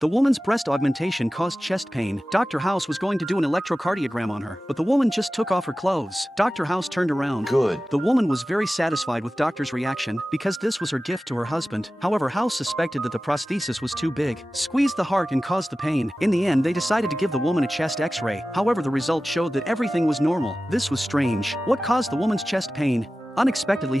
The woman's breast augmentation caused chest pain. Dr. House was going to do an electrocardiogram on her, but the woman just took off her clothes. Dr. House turned around. Good. The woman was very satisfied with doctor's reaction because this was her gift to her husband. However, House suspected that the prosthesis was too big, squeezed the heart and caused the pain. In the end, they decided to give the woman a chest x-ray. However, the result showed that everything was normal. This was strange. What caused the woman's chest pain? Unexpectedly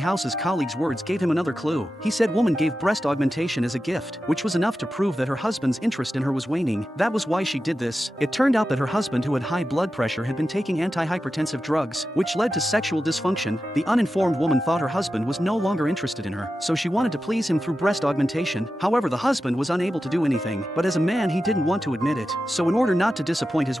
House's colleague's words gave him another clue. He said woman gave breast augmentation as a gift, which was enough to prove that her husband's interest in her was waning. That was why she did this. It turned out that her husband who had high blood pressure had been taking antihypertensive drugs, which led to sexual dysfunction. The uninformed woman thought her husband was no longer interested in her, so she wanted to please him through breast augmentation. However, the husband was unable to do anything, but as a man he didn't want to admit it. So in order not to disappoint his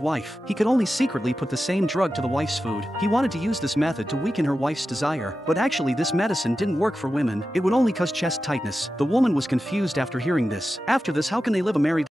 wife, he could only secretly put the same drug to the wife's food. He wanted to use this method to weaken her wife's desire, but actually this medicine didn't work for women, it would only cause chest tightness. The woman was confused after hearing this. After this how can they live a married